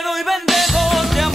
ratero y vendedor